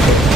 you